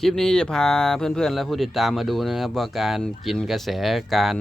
คลิปนี้จะพาเพื่อนๆและผู้ติดตามมาดูนะครับ ว่าการกินกระแสการ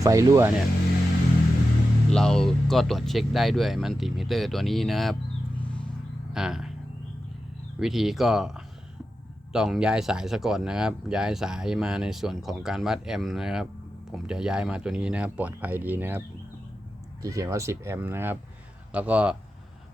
ไฟรั่วเนี่ย เราก็ตรวจเช็คได้ด้วยมันติมิเตอร์ตัวนี้นะครับ อ่า วิธีก็ต้องย้ายสายซะก่อนนะครับ ย้ายสายมาในส่วนของการวัดแอมป์นะครับ ผมจะย้ายมาตัวนี้นะครับ ปลอดภัยดีนะครับ ที่เขียนว่า 10 แอมป์นะครับ แล้วก็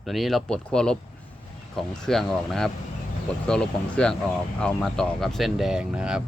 ตัวนี้เราปลดขั้วลบของเครื่องออกนะครับ ปลดขั้วลบของเครื่องออกเอามาต่อกับเส้นแดงนะครับ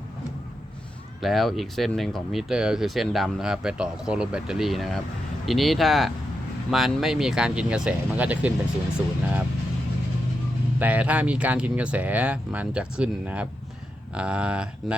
แล้วอีกเส้นหนึ่งของมิเตอร์ก็คือเส้นดำนะครับ ไปต่อขั้วลบแบตเตอรี่นะครับ ทีนี้ถ้ามันไม่มีการกินกระแสมันก็จะขึ้นเป็นศูนย์ศูนย์นะครับ แต่ถ้ามีการกินกระแสมันจะขึ้นนะครับใน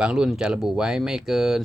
บางรุ่นจะระบุไว้ไม่เกิน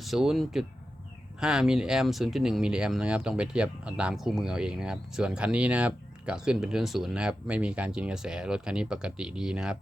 0.5มิลลิแอม0.1มิลลิแอมนะครับ ต้องไปเทียบาตามคู่มือเอาเองนะครับ ส่วนคันนี้นะครับ ก็ขึ้นเป็นศูนย์ศูนย์นะครับ ไม่มีการกินกระแสรถคันนี้ปกติดีนะครับ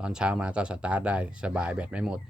ตอนเช้ามาก็สตาร์ทได้สบายแบตไม่หมด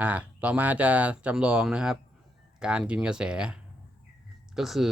อ่า ต่อมาจะจำลองนะครับ การกินกระแส ก็คือ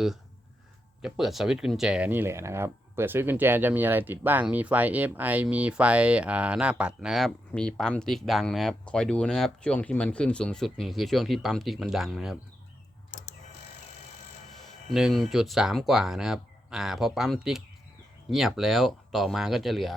จะเปิดสวิตช์กุญแจนี่แหละนะครับ เปิดสวิตช์กุญแจจะมีอะไรติดบ้าง มีไฟ FI มีไฟอ่าหน้าปัดนะครับ มีปั๊มติ๊กดังนะครับ คอยดูนะครับ ช่วงที่มันขึ้นสูงสุดนี่คือช่วงที่ปั๊มติ๊กมันดังนะครับหนึ่งจุดสามกว่านะครับ อ่า พอปั๊มติ๊ก เงียบแล้วต่อมาก็จะเหลือ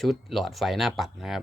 ชุดหลอดไฟหน้าปัดนะครับ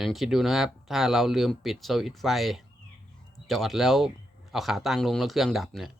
ยังคิดดูนะครับ ถ้าเราลืมปิดสวิตช์ไฟ จอดแล้วเอาขาตั้งลงแล้วเครื่องดับเนี่ย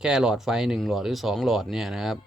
แค่หลอดไฟหนึ่งหลอดหรือสองหลอดเนี่ยนะครับ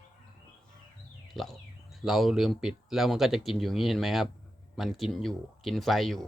เราเราลืมปิดแล้วมันก็จะกินอยู่อย่างนี้เห็นไหมครับ มันกินอยู่กินไฟอยู่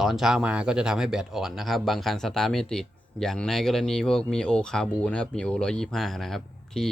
ตอนเช้ามาก็จะทำให้แบตอ่อนนะครับ บางคันสตาร์ทไม่ติด อย่างในกรณีพวกมีโอคาบูนะครับ มีโอร้อยี่ห้านะครับ ที่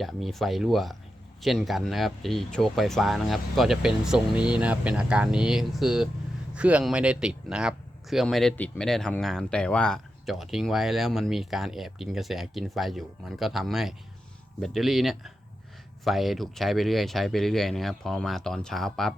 จะมีไฟรั่วเช่นกันนะครับ ที่โชคไฟฟ้านะครับ ก็จะเป็นทรงนี้นะครับ เป็นอาการนี้คือเครื่องไม่ได้ติดนะครับ เครื่องไม่ได้ติดไม่ได้ทำงาน แต่ว่าจอดทิ้งไว้แล้วมันมีการแอบกินกระแสกินไฟอยู่ มันก็ทำให้แบตเตอรี่เนี่ยไฟถูกใช้ไปเรื่อยใช้ไปเรื่อยนะครับ พอมาตอนเช้าปั๊บ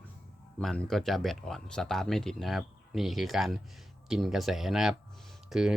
มันก็จะแบตอ่อนสตาร์ทไม่ติดนะครับ นี่คือการกินกระแสนะครับ คือ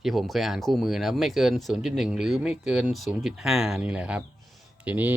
ที่ผมเคยอ่านคู่มือนะไม่เกิน 0.1 หรือไม่เกิน 0.5 นี่แหละครับ ทีนี้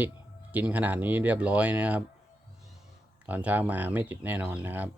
กินขนาดนี้เรียบร้อยนะครับ ตอนเช้ามาไม่ติดแน่นอนนะครับ